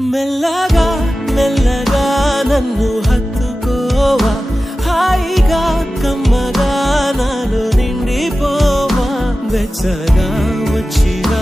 మెల్లగా మెల్లగా నన్ను హత్తుకోవా. హాయిగా కమ్మగా నాలో నిండిపోవా. వెచ్చగా వచ్చిన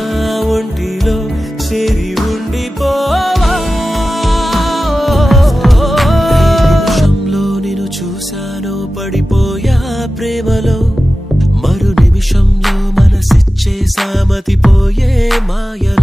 ఒంటిలో చేరి ఉండిపోవా. నిమిషంలో నేను చూశాను పడిపోయా ప్రేమలో. మరు నిమిషంలో మనసిచ్చే సామతిపోయే మాయలో.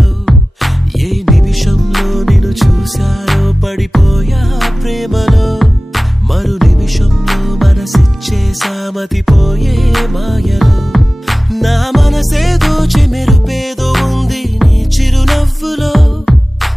మతిపోయే సామతిపోయే మాయలో. నా మనసేదో చెమెరుపేదో ఉంది నీ చిరునవ్వులో.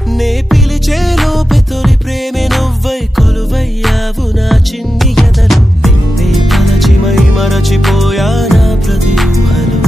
నే పిలిచే లోపే తొలి ప్రేమే నువ్వై కొలువయ్యావు నా చిన్ని ఎదలు. నిన్నే పలచిమై మరచిపోయా నా ప్రతి ఊహలో.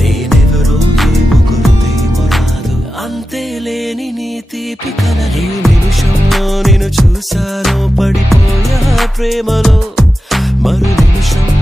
నేనెవరో ఏమో గుర్తేమో రాదు అంతే లేని నీ తీపి కలలు నిమిషంలో నేను చూశాను పడిపోయా ప్రేమలో.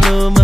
మరు నిమిషంలో మనసిచ్చేసా